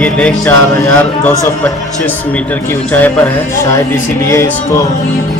ये लेक चार हज़ार दो सौ पच्चीस मीटर की ऊंचाई पर है। शायद इसीलिए इसको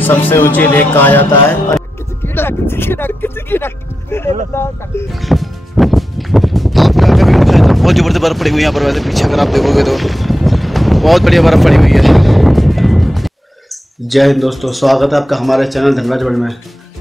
सबसे ऊँची लेक कहा जाता है। बहुत ज़बरदस्त बर्फ़ पड़ी हुई है यहाँ पर। वैसे पीछे अगर आप देखोगे तो बहुत बढ़िया बर्फ़ पड़ी हुई है। जय हिंद दोस्तों स्वागत है आपका हमारे चैनल धनराज वर्ल्ड में।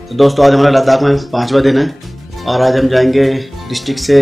तो दोस्तों आज हमारे लद्दाख में पाँचवा दिन है और आज हम जाएँगे डिस्ट्रिक्ट से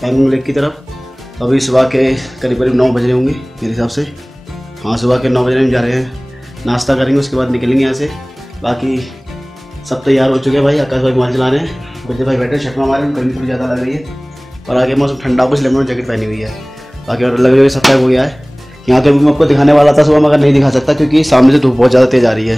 पैंगोंग लेक की तरफ़। अभी सुबह के करीब करीब नौ बज रहे होंगे मेरे हिसाब से। हाँ सुबह के नौ बजे हम जा रहे हैं। नाश्ता करेंगे, उसके बाद निकलेंगे यहाँ से। बाकी सब तैयार हो चुके हैं भाई, आकाश भाई मोबाइल चला रहे हैं। गुजर भाई बैठे छठ में हमारे गर्मी थोड़ी ज़्यादा लग रही है। और आगे मौसम ठंडा कुछ लेमन जैकेट पहनी हुई है। बाकी और लग रही सब टाइम हो गया है। यहाँ तो अभी मैं आपको दिखाने वाला था, सुबह मगर नहीं दिखा सकता, क्योंकि सामने से धूप बहुत ज़्यादा तेज़ आ रही है।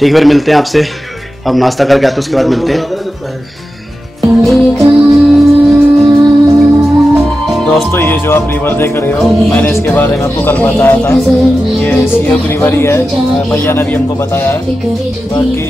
ठीक है, फिर मिलते हैं आपसे। हम नाश्ता करके आते हैं, उसके बाद मिलते हैं। दोस्तों, ये जो आप रिवर देख रहे हो, मैंने इसके बारे में आपको कल बताया था। ये सियोक रिवर ही है, भैया ने भी हमको बताया है। बाकी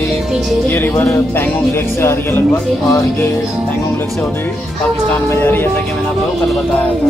ये रिवर पैंगोंग लेक से आ रही है लगभग, और ये पैंगोंग लेक से होती हुई पाकिस्तान में जा रही है जैसा कि मैंने आपको कल बताया था।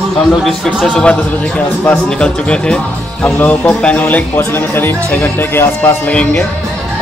हम लोग डिस्ट्रिक्ट से सुबह दस बजे के आसपास निकल चुके थे। हम लोगों को पैंगोंग लेक पहुँचने में करीब छः घंटे के आसपास लगेंगे।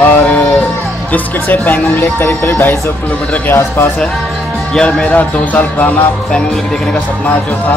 और डिस्ट्रिक्ट से पैंगोंग लेक करीब करीब ढाई सौ किलोमीटर के आसपास है। यह मेरा दो साल पुराना पैंगोंग लेक देखने का सपना जो था,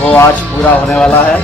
वो आज पूरा होने वाला है।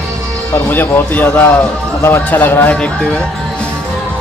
और मुझे बहुत ही ज़्यादा मतलब अच्छा लग रहा है देखते हुए।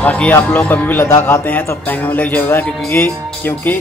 बाकी आप लोग कभी भी लद्दाख आते हैं तो पैंगोंग लेक ज़रूर है क्योंकि क्योंकि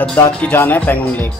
लद्दाख की जान है पैंगोंग लेक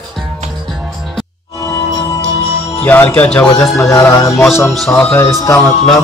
यार, क्या ज़बरदस्त नज़ारा है, मौसम साफ़ है, इसका मतलब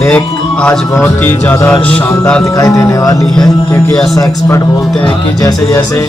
लेक आज बहुत ही ज़्यादा शानदार दिखाई देने वाली है, क्योंकि ऐसा एक्सपर्ट बोलते हैं कि जैसे जैसे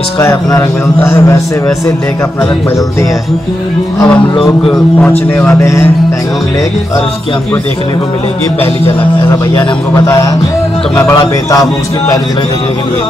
इसका अपना रंग बदलता है, वैसे वैसे लेक अपना रंग बदलती है। अब हम लोग पहुँचने वाले हैं पैंगोंग लेक और उसकी हमको देखने को मिलेगी पहली झलक। ऐसा भैया ने हमको बताया तो मैं बड़ा बेताब हूँ उसकी पहली झलक देखने के लिए।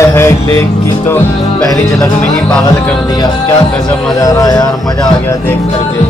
हाय हाय लेक की तो पहली झलक में ही पागल कर दिया। क्या गजब नज़ारा है यार, मज़ा आ गया देख करके।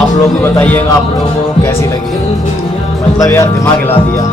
आप लोग भी बताइएगा आप लोगों को कैसी लगी। मतलब यार दिमाग हिला दिया।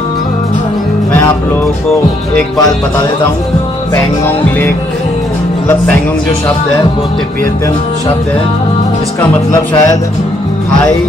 मैं आप लोगों को एक बात बता देता हूँ, पेंगोंग लेक मतलब पैंगोंग जो शब्द है, वो तिब्बतन शब्द है। इसका मतलब शायद हाई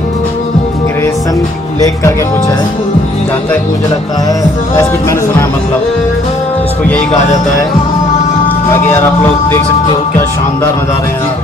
ग्रेसन लेक करके कुछ है। जहाँ तक मुझे लगता है, ऐसा कुछ मैंने सुना है मतलब। इसको यही कहा जाता है। बाकी यार आप लोग देख सकते हो क्या शानदार नज़ारे हैं यार।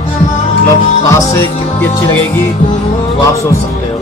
मतलब पास से कितनी अच्छी लगेगी, वो आप सोच सकते हो।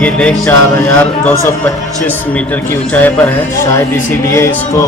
ये लेक चार हज़ार दो सौ पच्चीस मीटर की ऊंचाई पर है। शायद इसीलिए इसको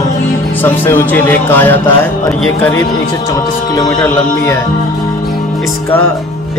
सबसे ऊँची लेक कहा जाता है। और ये करीब एक सौ चौंतीस किलोमीटर लंबी है। इसका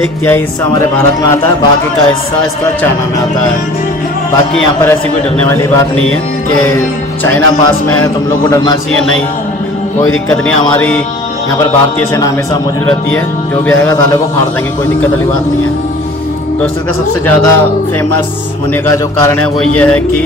एक तिहाई हिस्सा हमारे भारत में आता है, बाकी का हिस्सा इसका चाइना में आता है। बाकी यहाँ पर ऐसी कोई डरने वाली बात नहीं है कि चाइना पास में है, तुम लोग को डरना चाहिए, नहीं। कोई दिक्कत नहीं, हमारी यहाँ पर भारतीय सेना हमेशा मौजूद रहती है। जो भी आएगा ताले को फाड़ देंगे, कोई दिक्कत वाली बात नहीं है। दोस्तों का सबसे ज़्यादा फ़ेमस होने का जो कारण है, वो ये है कि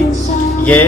ये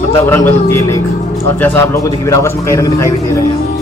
मतलब रंग बदलती है लेक और जैसा आप लोगों को दिख भी रहा होगा इसमें कई रंग दिखाई भी दे रहे हैं।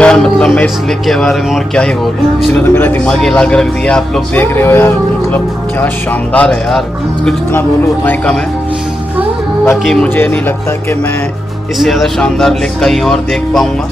यार मतलब मैं इस लेक के बारे में और क्या ही बोलूँ। इसने तो मेरा दिमाग ही के रख दिया, आप लोग देख रहे हो यार मतलब क्या शानदार है यार। इसको जितना बोलूँ, उतना ही कम है। बाकी मुझे नहीं लगता कि मैं इससे ज़्यादा शानदार लेक कहीं और देख पाऊँगा।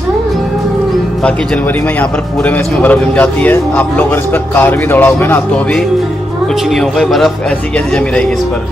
बाकी जनवरी में यहाँ पर पूरे में इसमें बर्फ़ जम जाती है। आप लोग अगर इस पर कार भी दौड़ाओगे ना तो भी कुछ नहीं होगा, बर्फ़ ऐसी कैसी जमी रहेगी इस पर।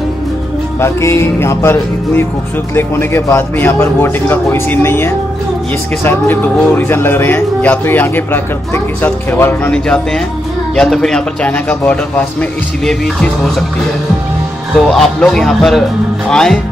बाकी यहाँ पर इतनी खूबसूरत लेक होने के बाद भी यहाँ पर बोटिंग का कोई सीन नहीं है। इसके साथ मुझे दो रीज़न लग रहे हैं। या तो यहाँ के प्राकृतिक के साथ खिलवाड़ नहीं चाहते हैं, या तो फिर यहाँ पर चाइना का बॉर्डर पास में इसीलिए भी ये चीज़ हो सकती है। तो आप लोग यहाँ पर आएँ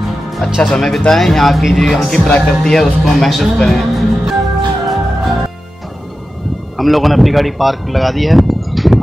अच्छा समय बिताएँ, यहाँ की जो यहाँ की प्रकृति है, उसको महसूस करें। हम लोगों ने अपनी गाड़ी पार्क लगा दी है।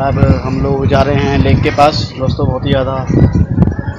अब हम लोग जा रहे हैं लेक के पास। दोस्तों, बहुत ही ज़्यादा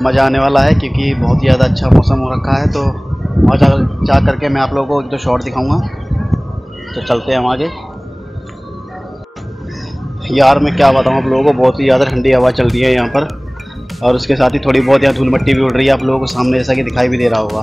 मज़ा आने वाला है, क्योंकि बहुत ही ज़्यादा अच्छा मौसम हो रखा है तो वहाँ जा जा करके मैं आप लोगों को एक दो शॉट दिखाऊँगा। तो चलते हैं हम आगे। यार, मैं क्या बताऊँ, आप लोगों को बहुत ही ज़्यादा ठंडी हवा चल रही है यहाँ पर। और उसके साथ ही थोड़ी बहुत यहाँ धूल मिट्टी भी उड़ रही है, आप लोगों को सामने जैसा कि दिखाई भी दे रहा होगा।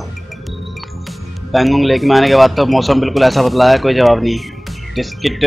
पैंगोंग लेक में आने के बाद तो मौसम बिल्कुल ऐसा बदला है, कोई जवाब नहीं। बिस्किट,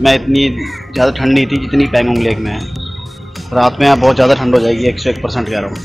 में इतनी ज़्यादा ठंड नहीं थी जितनी पैंगोंग लेक में है। रात में यहाँ बहुत ज़्यादा ठंड हो जाएगी, एक सौ एक परसेंट कह रहा हूँ।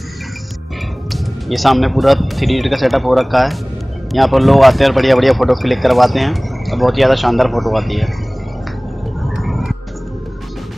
ये सामने पूरा थ्री का सेटअप हो रखा है। यहाँ पर लोग आते हैं और बढ़िया बढ़िया फ़ोटो क्लिक करवाते हैं। और बहुत ही ज़्यादा शानदार फ़ोटो आती है।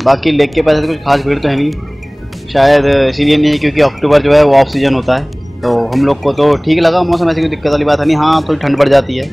बाकी लेक के पास कुछ खास भीड़ तो है नहीं। शायद इसीलिए नहीं है क्योंकि अक्टूबर जो है वो ऑफ़ सीज़न होता है। तो हम लोग को तो ठीक लगा मौसम, ऐसी कोई दिक्कत वाली बात है नहीं। हाँ थोड़ी ठंड बढ़ जाती है,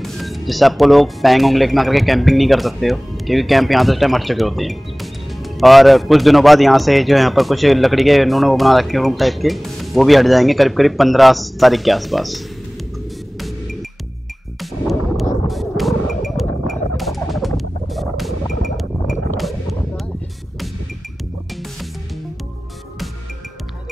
जिससे आपको लोग पैंगोंग लेक में आकर के कैंपिंग नहीं कर सकते हो, क्योंकि कैंप यहाँ से इस टाइम हट चुके होते हैं। और कुछ दिनों बाद यहाँ से जो यहाँ पर कुछ लकड़ी के इन्होंने वो बना रखे हैं रूम टाइप के, वो भी हट जाएँगे करीब करीब पंद्रह तारीख के आसपास।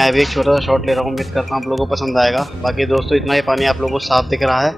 मैं अभी एक छोटा सा शॉट ले रहा हूँ, उम्मीद करता हूँ आप लोगों को पसंद आएगा। बाकी दोस्तों, इतना ही पानी आप लोगों को साफ़ दिख रहा है।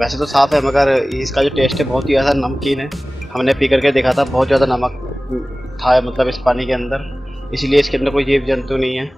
वैसे तो साफ़ है, मगर इसका जो टेस्ट है, बहुत ही ज़्यादा नमकीन है। हमने पी करके देखा था, बहुत ज़्यादा नमक था मतलब इस पानी के अंदर। इसीलिए इसके अंदर कोई जीव जंतु नहीं है।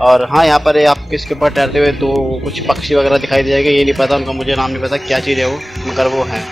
और हाँ यहाँ पर आप किसके ऊपर टहरते हुए दो कुछ पक्षी वगैरह दिखाई दे जाएँगे, ये नहीं पता, उनका मुझे नाम नहीं पता, क्या चीज़ है वो, मगर वो है।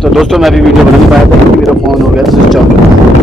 तो दोस्तों, मैं भी वीडियो बना नहीं पाया था क्योंकि मेरा फ़ोन हो गया स्विच ऑफ़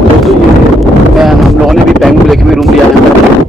दोस्तों, ये, मैं हम लोगों ने भी बैंक में लेके हुए रूम लिया है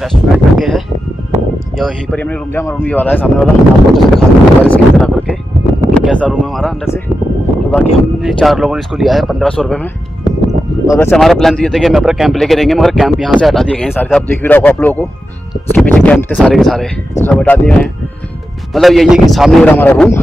रेस्टोरेंट करके है। या यहीं पर हमने रूम लिया, हमारा रूम ये वाला है, सामने वाला। मैं आपको तो दिखा दूँगा इसकी तरह करके कि कैसा रूम है हमारा अंदर से। तो बाकी हमने चार लोगों ने इसको लिया है, पंद्रह सौ रुपये में। और वैसे हमारा प्लान तो ये था कि हम अपना कैंप लेके रहेंगे, मगर कैंप यहाँ से हटा दिए गए हैं सारे। आप देख भी रहा होगा आप लोगों को उसके पीछे कैंप थे सारे के सारे। तो सब हटा दिए गए हैं। मतलब यही है कि सामने रहा हमारा रूम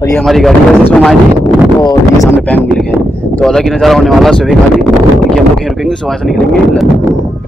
और ये हमारी गाड़ी है जिसमें हमारी और ये सामने पैंग मिल गए तो अलग ही नज़ारा होने वाला सुबह भी क्योंकि हम लोग यहीं रुकेंगे सुबह से निकलेंगे।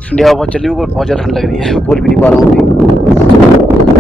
ठंडी बहुत चली हुई बहुत ज़्यादा ठंड लग रही है। बोल भी नहीं पा रहा हूँ अभी।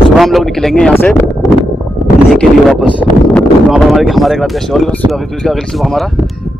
सुबह हम लोग निकलेंगे यहाँ से लेह के लिए वापस। वहाँ पर हमारे हमारे रात का सुबह फिर अगली सुबह हमारा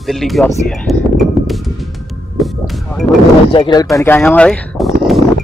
दिल्ली की वापसी है। जैकेट पहन के आए हैं हमारे।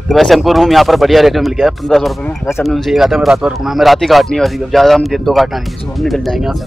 तो वैसे हमको रूम यहाँ पर बढ़िया रेट में मिल गया है, पंद्रह सौ रुपये वैसे हमने उनसे ये कहा था मैं रात भर रुकना हमें रात ही काटनी है वैसे ज़्यादा हम दिन तो काटना नहीं है सुबह हम निकल जाएँगे यहाँ से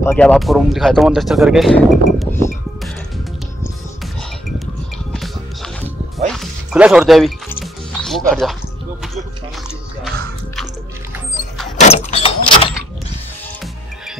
बाकी अब आपको रूम दिखाता हूँ अंदर करके। भाई, खुला छोड़ दे अभी। वो कट जा।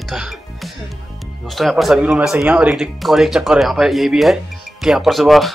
तो दोस्तों, यहाँ पर सभी रूम ऐसे ही हैं और एक और एक चक्कर यहाँ पर ये भी है कि यहाँ पर सुबह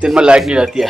दिन में लाइट नहीं रहती है।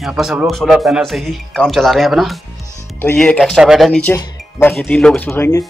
यहाँ पर सब लोग सोलर पैनल से ही काम चला रहे हैं अपना। तो ये एक एक्स्ट्रा बेड है नीचे। बाकी तीन लोग इसमें सोएँगे।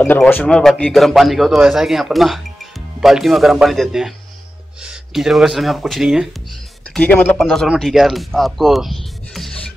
अंदर वॉशरूम है, बाकी गर्म पानी का हो तो ऐसा है कि यहाँ पर ना बाल्टी में गर्म पानी देते हैं। गीजर वगैरह यहाँ पर कुछ नहीं है। तो ठीक है मतलब पंद्रह सौ में ठीक है आपको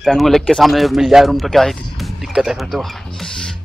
पैनों लेग के सामने मिल जाए रूम तो क्या ही दिक्कत है फिर तो।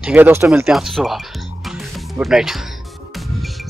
ठीक है दोस्तों, मिलते हैं आपसे सुबह। गुड नाइट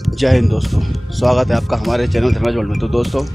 जय हिंद दोस्तों। स्वागत है आपका हमारे चैनल धर्मा जोड़ में। तो दोस्तों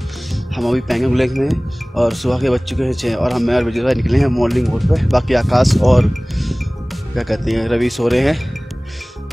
हम अभी पैंगंग लेक में और सुबह के बच्चों के हैं और हम मैं और विजय निकले हैं मॉर्निंग वॉक पे। बाकी आकाश और क्या कहते हैं, रवि सो रहे हैं।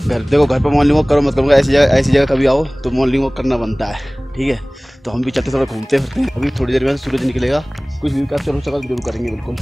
घर देखो, घर पर मॉर्निंग वॉक करो मत करूँगा ऐसी जगह ऐसी जगह कभी आओ तो मॉर्निंग वॉक करना बनता है, ठीक है? तो हम भी चलते थोड़ा घूमते फिरते हैं। अभी थोड़ी देर में सूरज निकलेगा। कुछ व्यू कैप्चर हो सका ज़रूर करेंगे, बिल्कुल।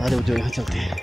अरे जो यहाँ चलते हैं।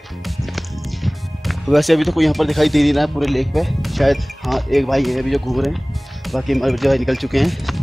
तो वैसे अभी तो कोई यहाँ पर दिखाई दे नहीं रहा है पूरे लेक पे। शायद हाँ एक भाई है अभी जो घूम रहे हैं। बाकी जो भाई निकल चुके हैं।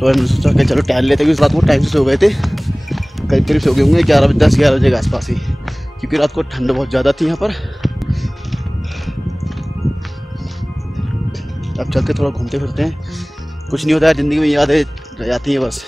तो हमने सोचा कि चलो टहल लेते क्योंकि रात को टाइम से सो गए थे। करीब करीब सो गए होंगे, ग्यारह बजे, दस, ग्यारह बजे के आसपास ही। क्योंकि रात को ठंड बहुत ज़्यादा थी यहाँ पर। अब चल के थोड़ा घूमते फिरते हैं। कुछ नहीं होता है, ज़िंदगी में यादें रह जाती हैं बस।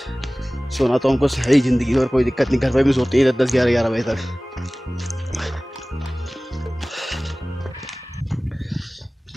सोना तो हमको है ही ज़िंदगी, और कोई दिक्कत नहीं, घर पर भी सोते ही दस, ग्यारह ग्यारह बजे तक।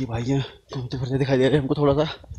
ये भाई घूमते फिरते दिखाई दे रहे हैं हमको थोड़ा सा।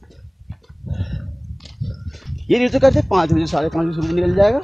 ये नहीं तो कहते पाँच बजे, साढ़े पाँच बजे सूरज निकल जाएगा।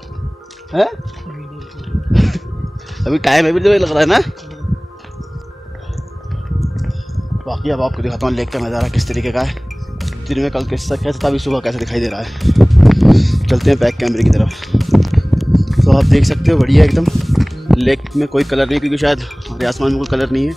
है? अभी टाइम अभी तो लग रहा है ना? बाकी अब आपको दिखाता हूँ लेक का नज़ारा किस तरीके का है। दिन में कल कैसा कैसा था अभी सुबह कैसे दिखाई दे रहा है। चलते हैं बैक कैमरे की तरफ़। तो आप देख सकते हो, बढ़िया एकदम। लेक में कोई कलर नहीं, क्योंकि शायद हमारे आसमान में कोई कलर नहीं है।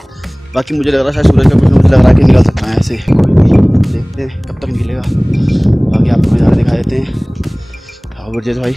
बाकी मुझे लग रहा है शायद सूरज का कुछ मुझे लग रहा है कि निकल सकता है ऐसे। कोई नहीं देखते हैं कब तक निकलेगा। बाकी आपको नज़ारा दिखा देते हैं। हाँ ब्रजेश भाई।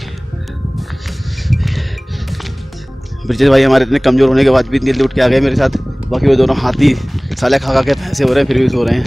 ब्रजेश भाई हमारे इतने कमज़ोर होने के बाद भी इतनी उठ के आ गए मेरे साथ। बाकी वो दोनों हाथी साले खा खा के पैसे हो रहे हैं, फिर भी सो रहे हैं।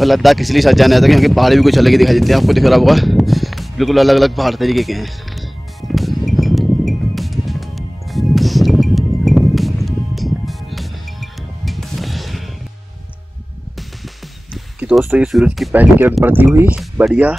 और लद्दाख इसलिए साथ जाना था क्योंकि पहाड़ भी कुछ अलग ही दिखाई देते हैं। आपको दिख रहा होगा, बिल्कुल अलग अलग पहाड़ तरीके के हैं। दोस्तों ये सूरज की पहली किरण पड़ती हुई बढ़िया।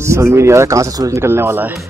समझ में नहीं आ रहा कहाँ से सूरज निकलने वाला है।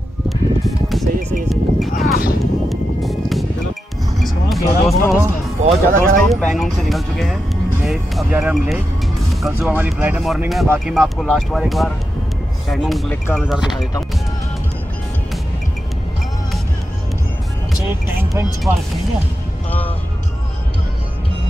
सही है सही है सही तो दोस्तों बहुत ज़्यादा दोस्तों पैंगोंग से निकल चुके हैं। ले अब जा रहे हैं हम ले। कल सुबह हमारी फ़्लाइट है मॉर्निंग में। बाकी मैं आपको लास्ट बार एक बार पैंगोंग लेक का नज़ारा दिखा देता हूँ। अच्छा टैंक वैंक पार्क है क्या?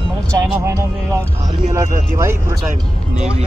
मतलब चाइना फाइना से आर्मी अलर्ट रहती है भाई पूरे टाइम नेवी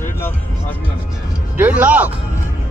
डेढ़ लाख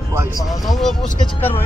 वो उसके चक्कर में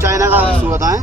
चाइना का हुआ था हैं?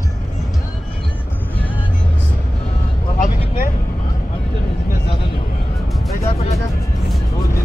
और अभी कितने?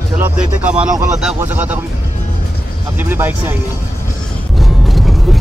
चलो अब देखते कब आना होगा लद्दाख हो सका तो कभी अपनी अपनी बाइक से आएँगे।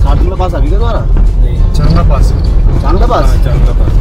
खाटू पास अभी क्या तुम्हारा? चांगला पास चांगला पास? चांगला पास।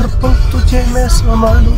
हर पल तुझे मैं संभालूं।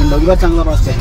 की चांगला पास से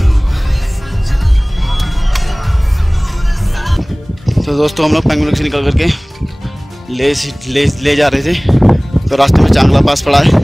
तो दोस्तों, हम लोग पेंगुलक से निकल करके ले ले ले जा रहे थे। तो रास्ते में चांगला पास पड़ा है। हूँ।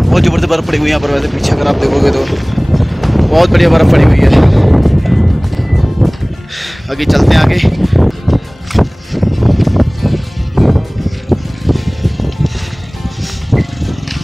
बहुत ज़बरदस्त बर्फ़ पड़ी हुई है यहाँ पर। वैसे पीछे अगर आप देखोगे तो बहुत बढ़िया बर्फ़ पड़ी हुई है। आगे चलते हैं आगे।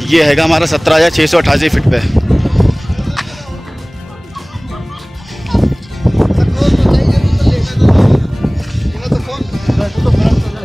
ये हैगा हमारा सत्रह हज़ार छः सौ अठासी फिट पे।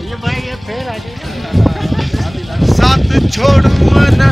ये भाई ये फेर आ जाएगा साथ छोड़ूँगा ना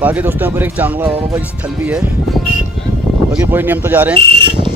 बाकी दोस्तों यहाँ पर एक चांगला बाबा का स्थल भी है। बाकी कोई नहीं हम तो जा रहे हैं।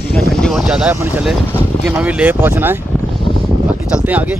ठीक है ठंडी बहुत ज़्यादा है अपन चले। क्योंकि हमें अभी ले पहुँचना है। बाकी चलते हैं आगे।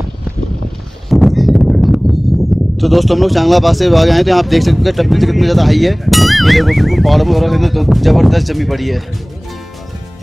तो दोस्तों हम लोग चांगला पास से आगे आए तो आप देख सकते हैं टेम्परेचर कितना ज़्यादा हाई है। ये देखो बिल्कुल पहाड़ों में हो रहा तो ज़बरदस्त जमी पड़ी है।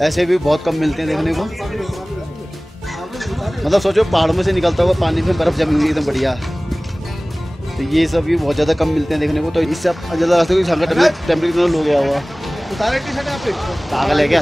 ऐसे भी बहुत कम मिलते हैं देखने को। मतलब सोचो पहाड़ों में से निकलता हुआ पानी में बर्फ़ जमी हुई एकदम बढ़िया। तो ये सब भी बहुत ज़्यादा कम मिलते हैं देखने को। तो इससे आप ज़्यादा रास्ते को टेम्परेचर लो गया हुआ पागल है क्या?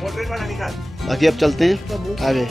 बाकी अब चलते हैं आगे।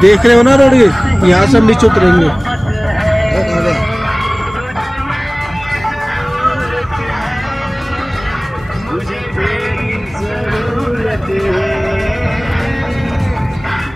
देख रहे हो ना रोड यहाँ से हम नीचे उतरेंगे।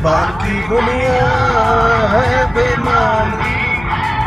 बाकी दुनिया है बेमानी।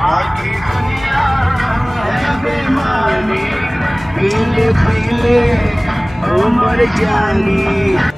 बाकी दुनिया है बेमानी। पीले पीले उम्र जानी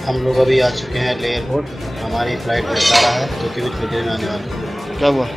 हम लोग अभी आ चुके हैं ले एयरपोर्ट। हमारी फ़्लाइट विस्तारा है जो कि कुछ बजे में आने वाली है। क्या हुआ?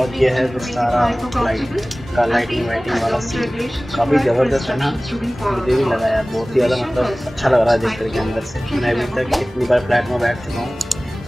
और ये है विस्तारा फ़्लाइट का लाइटिंग वाइटिंग वाला सीन। काफ़ी ज़बरदस्त है ना। मुझे भी लगा यार बहुत ही ज़्यादा मतलब अच्छा लग रहा है देख करके अंदर से। मैं अभी तक इतनी बार फ़्लाइट में बैठ चुका हूँ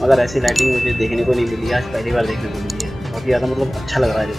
मगर ऐसी लाइटिंग मुझे देखने को नहीं मिली। आज पहली बार देखने को मिली है। बहुत ही ज़्यादा मतलब अच्छा लग रहा है देख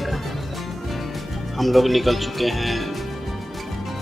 हम लोग निकल चुके हैं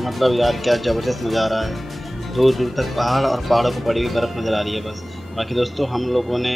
मतलब यार क्या ज़बरदस्त नज़ारा है। दूर दूर तक पहाड़ और पहाड़ों पर पड़ी हुई बर्फ़ नज़र आ रही है बस। बाकी दोस्तों, हम लोगों ने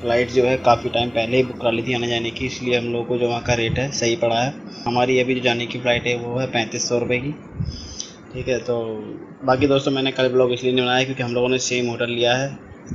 फ़्लाइट जो है काफ़ी टाइम पहले ही बुक कर ली थी आने जाने की, इसलिए हम लोगों को जो वहाँ का रेट है सही पड़ा है। हमारी अभी जो जाने की फ़्लाइट है वो है पैंतीस सौ रुपये की। ठीक है तो बाकी दोस्तों, मैंने कल ब्लॉग इसलिए नहीं बनाया क्योंकि हम लोगों ने सेम होटल लिया है।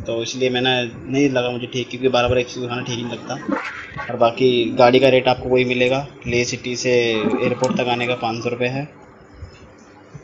तो इसलिए मैंने नहीं लगा मुझे ठीक, क्योंकि बार बार एक चीज़ खाना ठीक नहीं लगता। और बाकी गाड़ी का रेट आपको वही मिलेगा। ले सिटी से एयरपोर्ट तक आने का पाँच सौ रुपये है।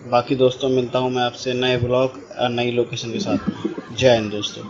बाकी दोस्तों मिलता हूँ मैं आपसे नए ब्लॉग और नई लोकेशन के साथ। जय हिंद दोस्तों।